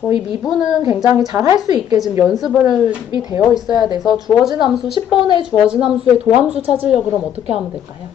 저희 미분은 굉장히 잘 할 수 있게 지금 연습이 되어 있어야 돼서 주어진 함수 10번에 주어진 함수의 도함수 찾으려고 그럼 어떻게 하면 될까요?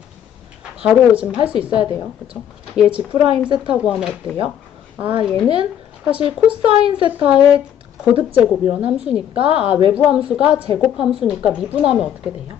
바로 지금 할 수 있어야 돼요. 그쵸? 얘 G 프라임 세타 구하면 어때요? 아 얘는 사실 코사인 세타의 거듭 제곱 이런 함수니까 아 외부 함수가 제곱 함수니까 미분하면 어떻게 돼요?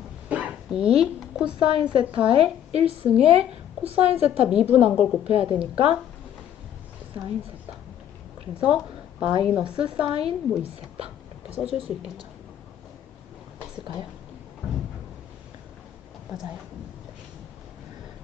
2 코사인 세타의 1승에 코사인 세타 미분한 걸 곱해야 되니까 사인 세타. 그래서 마이너스 사인 뭐 2세타 이렇게 써줄 수 있겠죠. 됐을까요? 맞아요.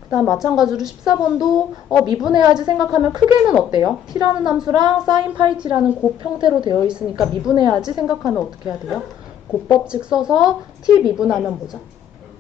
그 다음 마찬가지로 14번도 어, 미분해야지 생각하면 크게는 어때요? t라는 함수랑 사인 파이 t라는 곱 형태로 되어 있으니까 미분해야지 생각하면 어떻게 해야 돼요? 곱법칙 써서 t 미분하면 뭐죠?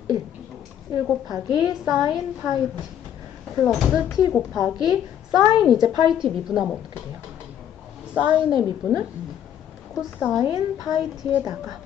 1. 1 곱하기 사인 파이 t 플러스 t 곱하기 사인 이제 파이 t 미분하면 어떻게 돼요? 사인의 미분은 코사인 파이 t에다가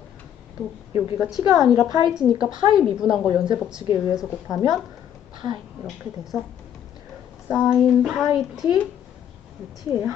또 여기가 t가 아니라 파이 t니까 파이 미분한 거 연쇄 법칙에 의해서 곱하면 파이 이렇게 돼서 사인 파이 t t예요.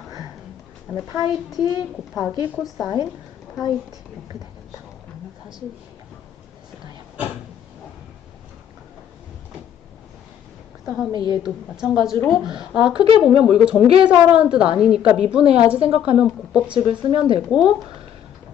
그다음에 파이 t 곱하기 코사인 파이 t 이렇게 되겠다. 그러면 사실이에요. 됐을까요? 그 다음에 얘도 마찬가지로 아 크게 보면 뭐 이거 전개해서 하라는 뜻 아니니까 미분해야지 생각하면 곱법칙을 쓰면 되고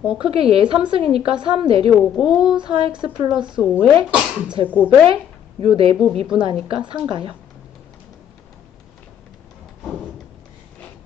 어 크게 얘 3승이니까 3 내려오고 4x 플러스 5의 제곱에 요 내부 미분하니까 3가요.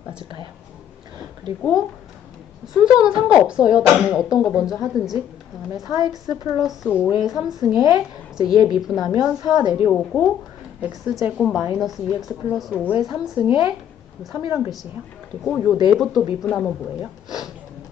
맞을까요? 그리고 순서는 상관없어요. 나는 어떤 거 먼저 하든지. 그 다음에 4x 플러스 5의 3승에 이제 얘 미분하면 4 내려오고 x제곱 마이너스 2x 플러스 5의 3승에 3이란 글씨예요. 그리고 요 내부 또 미분하면 뭐예요?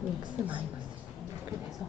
x 마이너스 이렇게 돼서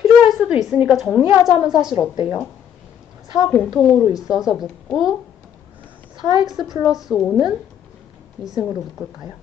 필요할 수도 있으니까 정리하자면 사실 어때요? 4 공통으로 있어서 묶고 4x 플러스 5는 2승으로 묶을까요?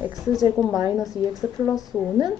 x제곱 마이너스 2x 플러스 5는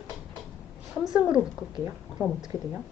3승으로 묶을게요. 그럼 어떻게 돼요?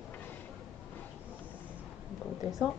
이거 돼서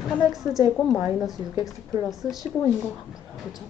3x제곱 마이너스 6x 플러스 15인 것 같고요. 그죠?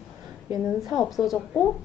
얘는 4 없어졌고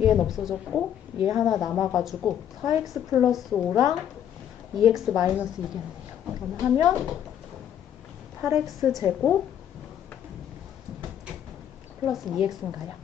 얘는 없어졌고 얘 하나 남아가지고 4x 플러스 5랑 2x 마이너스 2겠네요. 그러면 하면 8x 제곱 플러스 2x인가요?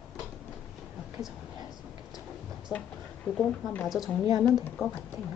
이렇게 정리할 수 있겠죠. 그래서 이거 만 마저 정리하면 될 것 같아요.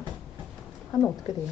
하면 어떻게 돼요?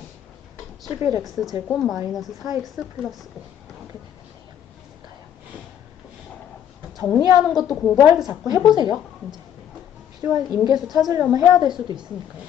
11x 제곱 마이너스 4x 플러스 5 이렇게 되네요. 정리하는 것도 공부할 때 자꾸 해보세요. 이제 필요할 임계수 찾으려면 해야 될 수도 있으니까요.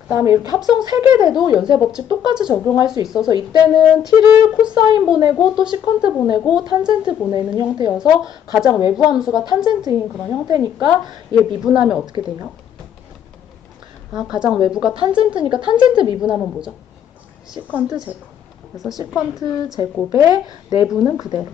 그 다음에 이렇게 합성 3개 돼도 연쇄법칙 똑같이 적용할 수 있어서 이때는 t를 코사인 보내고 또 시컨트 보내고 탄젠트 보내는 형태여서 가장 외부 함수가 탄젠트인 그런 형태니까 얘 미분하면 어떻게 돼요? 아 가장 외부가 탄젠트니까 탄젠트 미분하면 뭐죠? 시컨트 제곱 그래서 시컨트 제곱의 내부는 그대로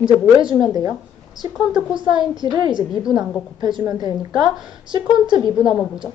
이제 뭐 해주면 돼요? 시컨트 코사인 t를 이제 미분한 거 곱해주면 되니까 시컨트 미분하면 뭐죠?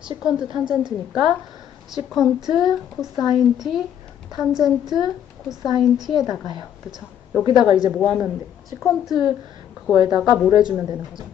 시컨트 탄젠트니까 시컨트 코사인 t 탄젠트 코사인 t에다가요. 그쵸? 여기다가 이제 뭐 하면 돼? 시컨트 그거에다가 뭘 해주면 되는 거죠?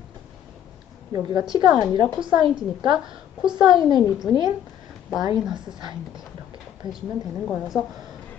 여기가 t가 아니라 코사인 t니까 코사인의 미분인 마이너스 사인 t 이렇게 곱해주면 되는 거여서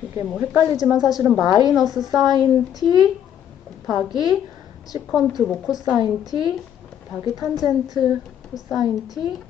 이게 뭐 헷갈리지만 사실은 마이너스 사인 t 곱하기 시컨트 뭐 코사인 t 곱하기 탄젠트 코사인 t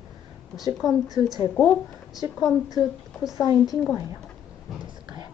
뭐 시컨트 제곱 시컨트 코사인 t인 거예요. 됐을까요?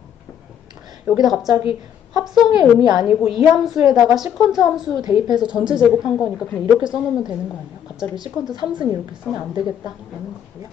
여기다 갑자기 합성의 의미 아니고 이 함수에다가 시컨트 함수 대입해서 전체 제곱한 거니까 그냥 이렇게 써놓으면 되는 거 아니에요? 갑자기 시컨트 3승 이렇게 쓰면 안 되겠다 라는 거고요.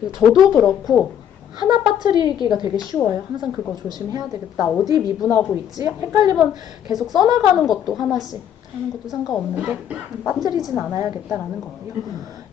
그 저도 그렇고 하나 빠뜨리기가 되게 쉬워요. 항상 그거 조심해야 되겠다. 어디 미분하고 있지? 헷갈리면 계속 써나가는 것도 하나씩 하는 것도 상관없는데 빠뜨리진 않아야겠다라는 거고요.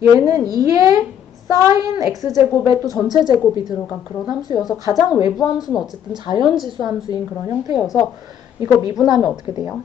얘는 2의 사인 x제곱에 또 전체 제곱이 들어간 그런 함수여서 가장 외부 함수는 어쨌든 자연지수 함수인 그런 형태여서 이거 미분하면 어떻게 돼요?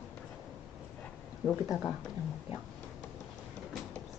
여기다가 그냥 볼게요.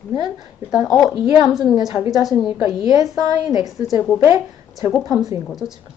는 일단 어 2의 함수는 그냥 자기 자신이니까 2의 사인 x제곱의 제곱 함수인 거죠 지금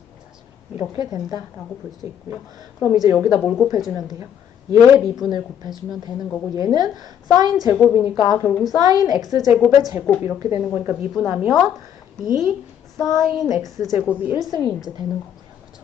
이렇게 된다라고 볼 수 있고요. 그럼 이제 여기다 뭘 곱해주면 돼요? 얘 미분을 곱해주면 되는 거고 얘는 사인 제곱이니까 아, 결국 사인 x 제곱의 제곱 이렇게 되는 거니까 미분하면 이 사인 x 제곱이 1승이 이제 되는 거고요. 그죠?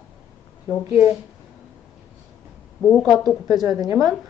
여기에 뭐가 또 곱해줘야 되냐면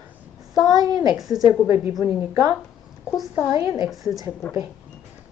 사인 x 제곱의 미분이니까 코사인 x 제곱의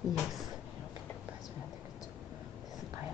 2x 이렇게 곱해줘야 되겠죠. 됐을까요?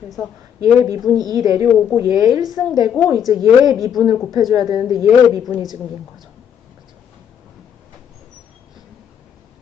그래서 얘 미분이 2 내려오고 얘 1승 되고 이제 얘 미분을 곱해줘야 되는데 얘 미분이 지금 얘인 거죠.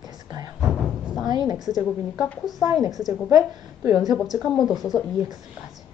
됐을까요? 사인 x 제곱이니까 코사인 x 제곱에 또 연쇄 법칙 한 번 더 써서 2x까지.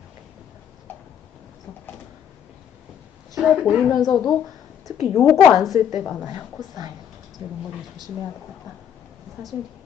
쉬워 보이면서도 특히 요거 안 쓸 때 많아요. 코사인. 이런 거를 조심해야 되겠다. 사실이에요.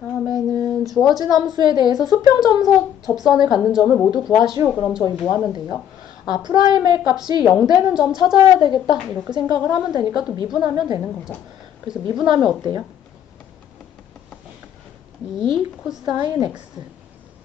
다음에는 주어진 함수에 대해서 수평 점서 접선을 갖는 점을 모두 구하시오. 그럼 저희 뭐 하면 돼요? 아, 프라임의 값이 0 되는 점 찾아야 되겠다. 이렇게 생각을 하면 되니까 또 미분하면 되는 거죠. 그래서 미분하면 어때요? 2 코사인 x.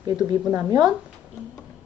얘도 미분하면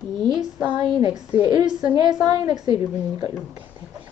2 사인 x의 1승의 사인 x의 미분이니까 이렇게 되고요.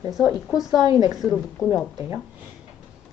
그래서 2 코사인 x로 묶으면 어때요?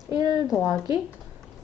1 더하기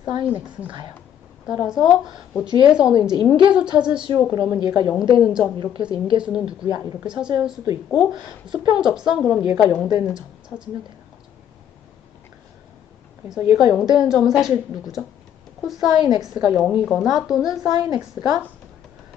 사인 x인가요? 따라서 뭐 뒤에서는 이제 임계수 찾으시오 그러면 얘가 0 되는 점 이렇게 해서 임계수는 누구야 이렇게 찾을 수도 있고 수평 접선 그럼 얘가 0 되는 점 찾으면 되는 거죠. 그래서 얘가 0 되는 점은 사실 누구죠? 코사인 x가 0이거나 또는 사인 x가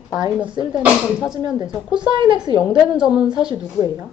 마이너스 1 되는 점 찾으면 돼서 코사인 x 0 되는 점은 사실 누구예요?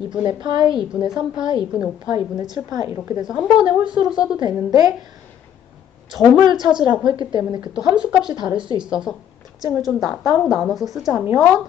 2분의 파이, 2분의 3파이, 2분의 5파이, 2분의 7파이 이렇게 돼서 한 번에 홀수로 써도 되는데 점을 찾으라고 했기 때문에 그 또 함수값이 다를 수 있어서 특징을 좀 나- 따로 나눠서 쓰자면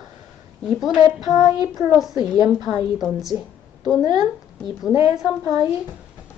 2분의 파이 플러스 2n 파이던지 또는 2분의 3파이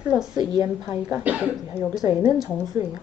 플러스 2n 파이가 되겠고요. 여기서 n은 정수예요.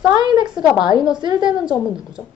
사인 x가 마이너스 1 되는 점은 누구죠?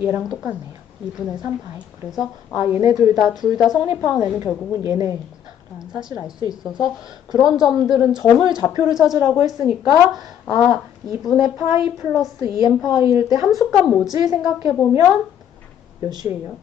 얘랑 똑같네요. 2분의 3파이. 그래서 아 얘네 둘 다 둘 다 성립하는 애는 결국은 얘네구나 라는 사실을 알수 있어서 그런 점들은 점을 좌표를 찾으라고 했으니까 아 2분의 파이 플러스 2n 파이일 때 함수값 뭐지 생각해 보면 몇이에요?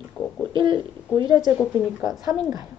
이거고 1, 이거 1의 제곱이니까 3인가요?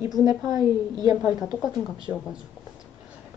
2분의 파이, 2n 파이 다 똑같은 값이어가지고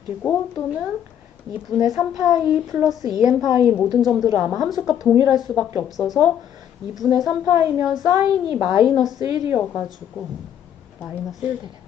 그리고 또는 2분의 3파이 플러스 2n 파이 모든 점들은 아마 함수값 동일할 수밖에 없어서 2분의 3파이면 사인이 마이너스 1이어가지고 마이너스 1 되겠네요.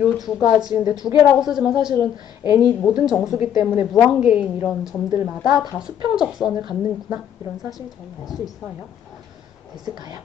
요 두 가지 근데 두 개라고 쓰지만 사실은 n이 모든 정수기 때문에 무한계인 이런 점들마다 다 수평 접선을 갖는구나 이런 사실 저희 알수 있어요. 됐을까요?